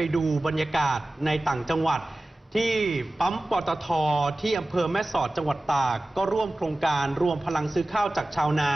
ไปดูบรรยากาศในต่างจังหวัด ที่ปั๊มปตทที่อำเภอแม่สอดจังหวัดตาก ก็ร่วมโครงการรวมพลังซื้อข้าวจากชาวนา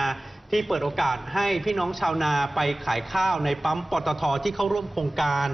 ที่เปิดโอกาสให้พี่น้องชาวนาไปขายข้าวในปั๊มปตทที่เข้าร่วมโครงการ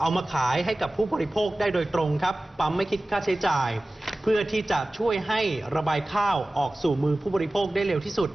เอามาขายให้กับผู้บริโภคได้โดยตรงครับ ปั๊มไม่คิดค่าใช้จ่าย เพื่อที่จะช่วยให้ระบายข้าวออกสู่มือผู้บริโภคได้เร็วที่สุด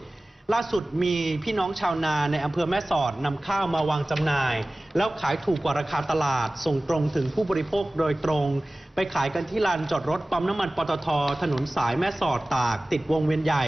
ล่าสุดมีพี่น้องชาวนาในอำเภอแม่สอดนำข้าวมาวางจำหน่าย แล้วขายถูกกว่าราคาตลาด ส่งตรงถึงผู้บริโภคโดยตรง ไปขายกันที่ลานจอดรถปั๊มน้ำมันปตท ถนนสายแม่สอดตาก ติดวงเวียนใหญ่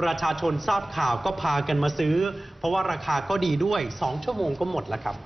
ประชาชนทราบข่าวก็พากันมาซื้อ เพราะว่าราคาก็ดีด้วย 2 ชั่วโมงก็หมดแล้วครับ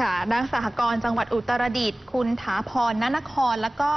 ค่ะด้านสหกรณ์จังหวัดอุตรดิตถ์คุณถาพรนนครแล้วก็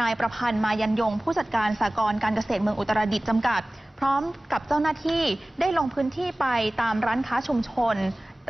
นายประพันธ์มายันยง ผู้จัดการสหกรณ์การเกษตรเมืองอุตรดิตถ์จำกัด พร้อมกับเจ้าหน้าที่ได้ลงพื้นที่ไปตามร้านค้าชุมชน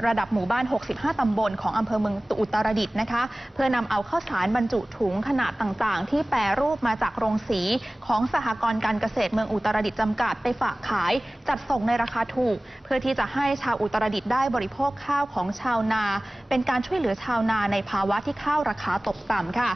ระดับหมู่บ้าน 65 ตำบลของอำเภอเมืองอุตรดิตถ์นะคะ เพื่อนำเอาข้าวสารบรรจุถุงขนาดต่างๆ ที่แปรรูปมาจากโรงสีของสหกรณ์การเกษตรเมืองอุตรดิตถ์จำกัดไปฝากขาย จัดส่งในราคาถูก เพื่อที่จะให้ชาวอุตรดิตถ์ได้บริโภคข้าวของชาวนา เป็นการช่วยเหลือชาวนาในภาวะที่ข้าวราคาตกต่ำค่ะ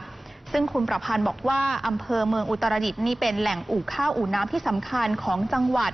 ซึ่งคุณประพันธ์บอกว่าอำเภอเมืองอุตรดิตถ์นี่เป็นแหล่งอู่ข้าวอู่น้ำที่สำคัญของจังหวัด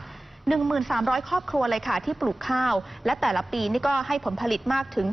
1,300 ครอบครัวเลยค่ะที่ปลูกข้าว และแต่ละปีนี่ก็ให้ผลผลิตมากถึง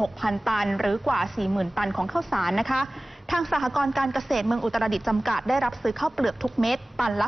86,000 ตัน หรือกว่า 40,000 ตันของข้าวสารนะคะ ทางสหกรณ์การเกษตรเมืองอุตรดิตถ์จำกัดได้รับซื้อข้าวเปลือกทุกเม็ดตันละ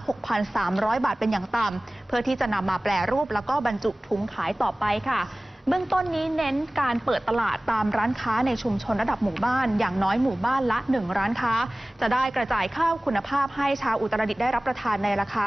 6,300 บาทเป็นอย่างต่ำเพื่อที่จะนำมาแปรรูปแล้วก็บรรจุถุงขายต่อไปค่ะ เบื้องต้นนี้เน้นการเปิดตลาดตามร้านค้าในชุมชนระดับหมู่บ้าน อย่างน้อยหมู่บ้านละ 1 ร้านค้า จะได้กระจายข้าวคุณภาพให้ชาวอุตรดิตถ์ได้รับประทานในราคา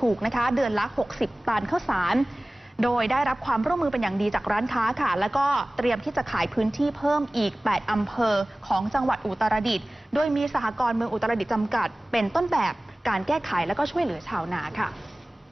ถูกๆนะคะ เดือนละ 60 ตันข้าวสาร โดยได้รับความร่วมมือเป็นอย่างดีจากร้านค้าค่ะ แล้วก็เตรียมที่จะขายพื้นที่เพิ่มอีก 8 อำเภอของจังหวัดอุตรดิตถ์โดยมีสหกรณ์เมืองอุตรดิตถ์จำกัด เป็นต้นแบบการแก้ไขและก็ช่วยเหลือชาวนาค่ะ